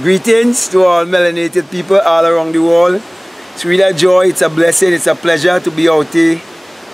Greetings to all melanated people all around the world. It's really a joy, it's a blessing, it's a pleasure to be out here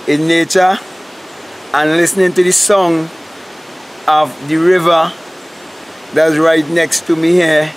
in nature and listening to the song of the river that's right next to me here.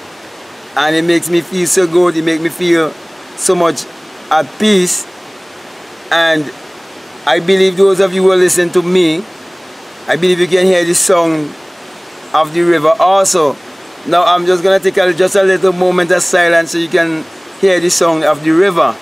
And it makes me feel so good, it makes me feel so much at peace. And I believe those of you who listen to me, I believe you can hear the song of the river also. Now I'm just going to take a, just a little moment of silence so you can hear the song of the river.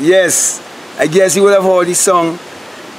Yes, I guess you would have heard the song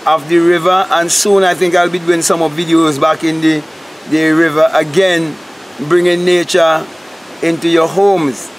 of the river and soon I think I'll be doing some more videos back in the, the river again, bringing nature into your homes.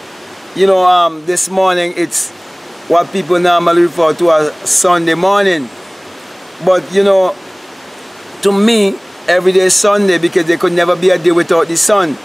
You know, um, this morning it's what people normally refer to as Sunday morning. But you know, to me, every day is Sunday because there could never be a day without the sun.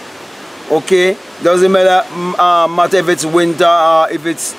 Okay? Doesn't matter, uh, matter if it's winter or if it's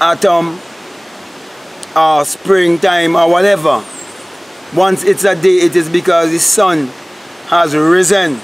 autumn or springtime or whatever. Once it's a day, it is because the sun has risen.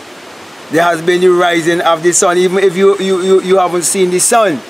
There has been the rising of the sun. Even if you, you, you, you haven't seen the sun,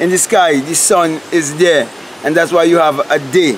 in the sky, the sun is there. And that's why you have a day.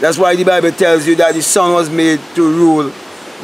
That's why the Bible tells you that the sun was made to rule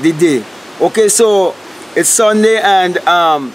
the day. Okay, so it's Sunday and um,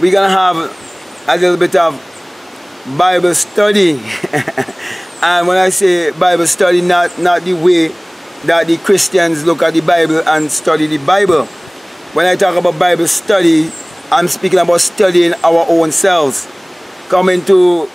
we're going to have a little bit of Bible study. and when I say Bible study, not, not the way that the Christians look at the Bible and study the Bible. When I talk about Bible study, I'm speaking about studying our own selves. Coming to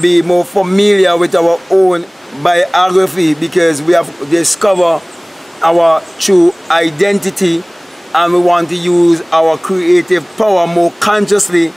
be more familiar with our own biography because we have discovered our true identity and we want to use our creative power more consciously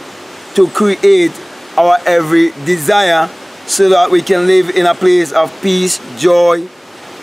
to create our every desire so that we can live in a place of peace, joy,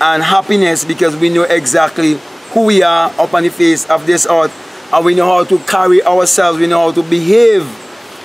and happiness because we know exactly who we are upon the face of this earth and we know how to carry ourselves, we know how to behave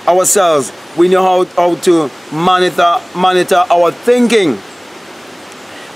ourselves we know how, how to monitor, monitor our thinking.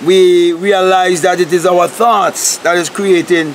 We realize that it is our thoughts that is creating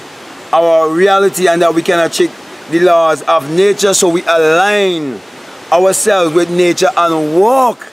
our reality and that we cannot check the laws of nature so we align ourselves with nature and walk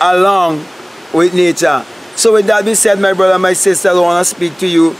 along with nature. So with that being said, my brother my sister, I want to speak to you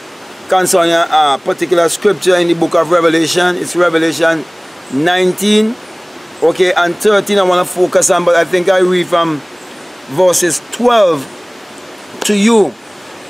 concerning a particular scripture in the book of Revelation. It's Revelation 19 Okay, and 13 I want to focus on, but I think I read from verses 12 to you.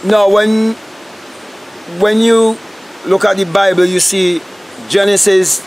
Now, when, when you look at the Bible, you see Genesis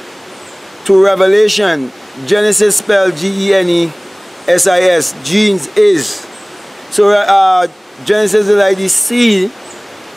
to Revelation. Genesis spelled G-E-N-E-S-I-S. Genes is. So uh, Genesis is like the seed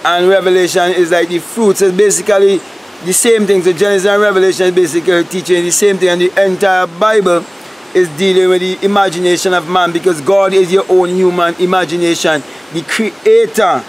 and Revelation is like the fruit. So basically the same thing. So Genesis and Revelation is basically teaching the same thing and the entire Bible is dealing with the imagination of man because God is your own human imagination, the creator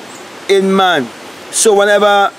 in man. So whenever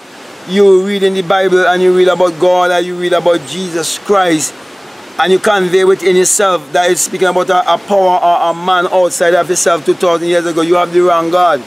you read in the Bible and you read about God and you read about Jesus Christ and you convey within yourself that it's speaking about a, a power or a man outside of yourself 2,000 years ago, you have the wrong God.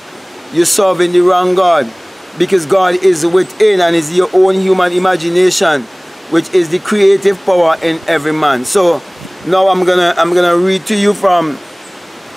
You're serving the wrong God because God is within and is your own human imagination which is the creative power in every man. So now I'm gonna I'm gonna read to you from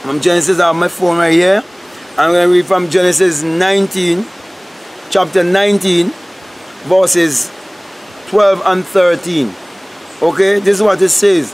from Genesis. I have my phone right here. I'm gonna read from Genesis 19 chapter 19 verses 12 and 13 okay? This is what it says.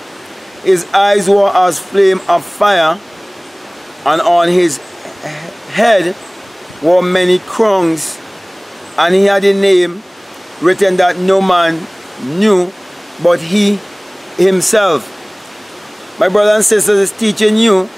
His eyes were as flame of fire and on his head were many crowns and he had a name written that no man knew but he himself. My brothers and sisters is teaching you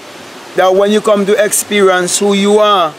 that when you come to experience who you are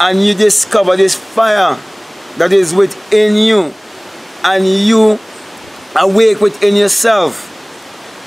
and you discover this fire that is within you and you awake within yourself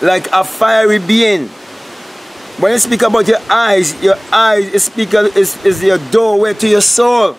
like a fiery being. When you speak about your eyes, your eyes is, speak, is, is your doorway to your soul.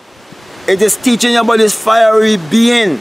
It is teaching about this fiery being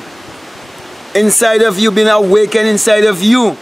inside of you, being awakened inside of you.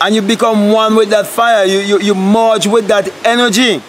And you become one with that fire. You, you, you merge with that energy.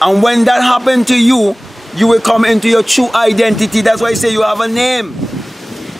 And when that happened to you, you will come into your true identity. That's why I say you have a name.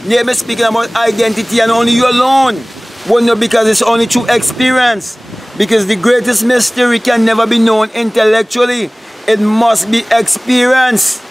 Name is speaking about identity and only you alone will know because it's only through experience. Because the greatest mystery can never be known intellectually. It must be experienced.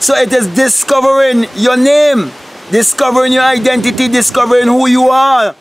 So it is discovering your name, discovering your identity, discovering who you are.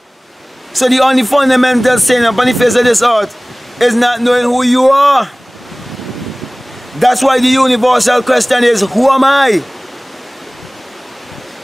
So the only fundamental sin upon the face of this earth is not knowing who you are. That's why the universal question is, who am I?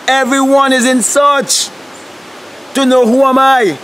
Everyone is in search to know who am I?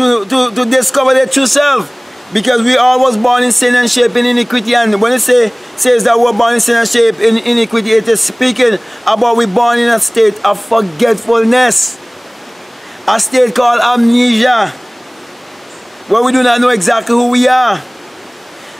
To, to, to discover their true self. Because we all was born in sin and shape in iniquity. And when it say, says that we're born in sin and shape in iniquity, it is speaking about we born in a state of forgetfulness. A state called amnesia. Where we do not know exactly who we are.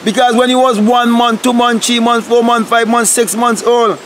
Because when you was one month, two months, three months, four months, five months, six months old,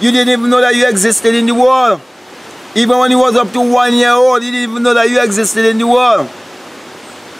you didn't even know that you existed in the world. Even when you was up to one year old, you didn't even know that you existed in the world.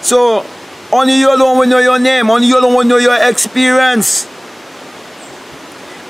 So, only you alone will know your name. Only you alone will know your experience.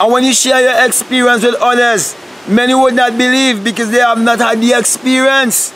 And when you share your experience with others, many would not believe because they have not had the experience.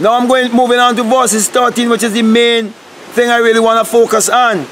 Now I'm going moving on to verses 13, which is the main thing I really want to focus on.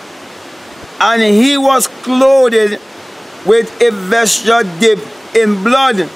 And he was clothed with a vesture dipped in blood,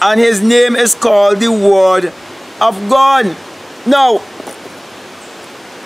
and his name is called the Word of God. Now,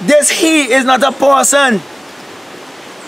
this he is not a person.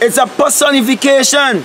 It's a personification.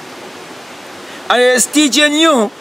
And it is teaching you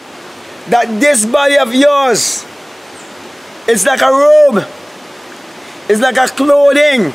that this body of yours is like a robe. It's like a clothing.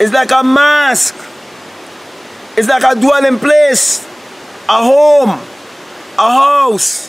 It's like a mask. It's like a dwelling place, a home, a house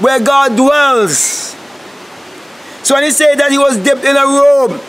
where God dwells. So when he said that he was dipped in a robe,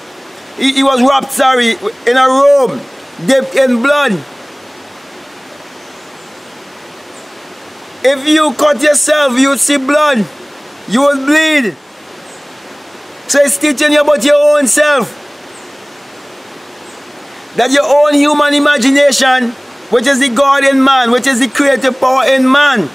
he, he was wrapped, sorry, in a robe, dipped in blood. If you cut yourself, you would see blood. You will bleed. So it's teaching you about your own self. That your own human imagination, which is the God in man, which is the creative power in man,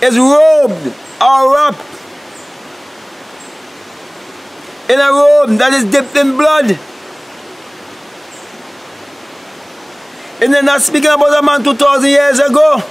is robed or wrapped in a robe that is dipped in blood. And they're not speaking about a man 2,000 years ago.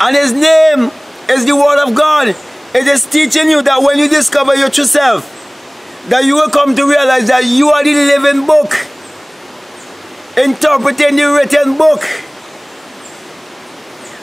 And his name is the word of God. It is teaching you that when you discover your true self, that you will come to realize that you are the living book, interpreting the written book.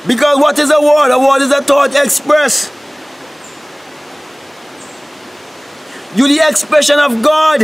Because what is a word? A word is a thought expressed. You the expression of God.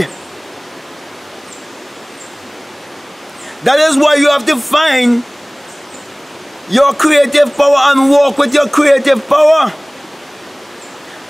That is why you have to find your creative power and walk with your creative power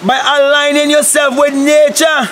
by aligning yourself with nature.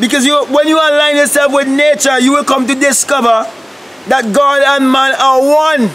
Because you, when you align yourself with nature, you will come to discover that God and man are one.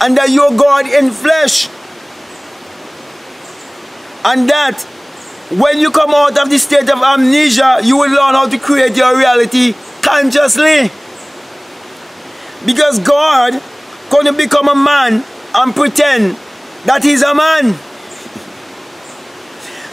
And that you're God in flesh. And that when you come out of the state of amnesia, you will learn how to create your reality consciously. Because God couldn't become a man and pretend that he's a man.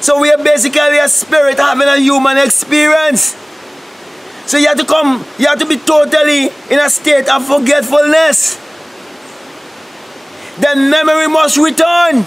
So we are basically a spirit having a human experience. So you have to come, you have to be totally in a state of forgetfulness. Then memory must return.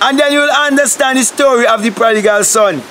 And then you'll understand the story of the prodigal son.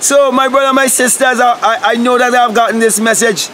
So, my brother, my sisters, I, I know that I've gotten this message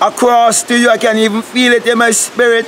across to you. I can even feel it in my spirit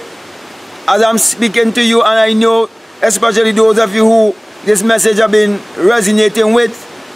as I'm speaking to you. And I know, especially those of you who this message have been resonating with,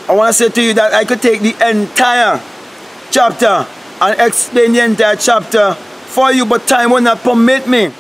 I want to say to you that I could take the entire chapter and explain the entire chapter for you, but time will not permit me.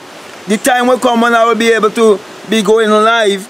The time will come when I will be able to be going live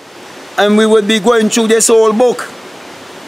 and we will be going through this whole book.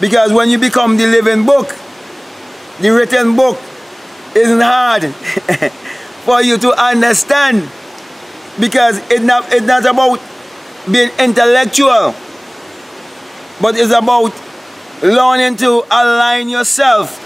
Because when you become the living book, the written book isn't hard for you to understand. Because it's not, it's not about being intellectual, but it's about learning to align yourself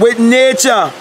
with nature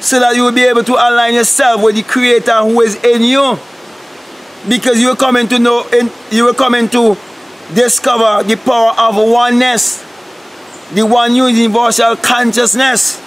so that you will be able to align yourself with the creator who is in you because you are coming to know and you are coming to discover the power of oneness. The one universal consciousness.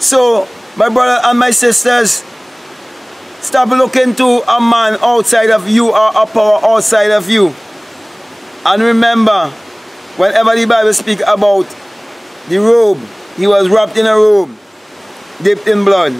So my brother and my sisters stop looking to a man outside of you or a power outside of you. And remember whenever the bible speak about the robe he was wrapped in a robe dipped in blood.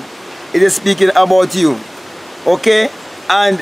It is speaking about you okay? And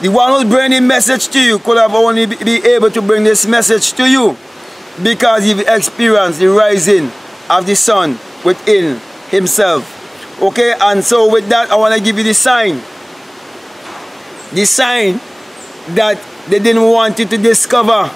the one who's bringing message to you could have only be able to bring this message to you because you've experienced the rising of the sun within himself. Okay? And so with that I want to give you the sign. The sign that they didn't want you to discover.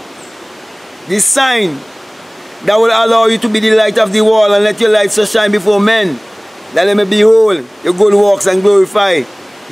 The sign that will allow you to be the light of the world and let your light so shine before men. That they may behold your good works and glorify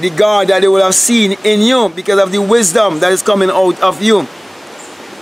the God that they will have seen in you because of the wisdom that is coming out of you.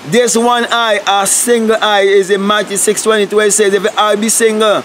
This one eye, a single eye, is in Matthew 6 22 where it says, If I be single,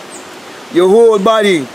your whole body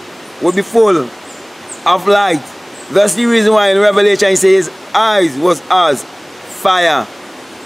will be full of light. That's the reason why in Revelation it says, Eyes was as fire.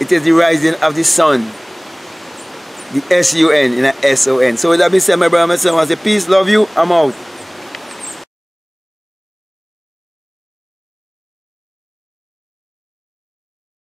It is the rising of the sun. The S-U-N in a S-O-N. So with that being said, my brother my sister, eye say peace, love you, I'm out.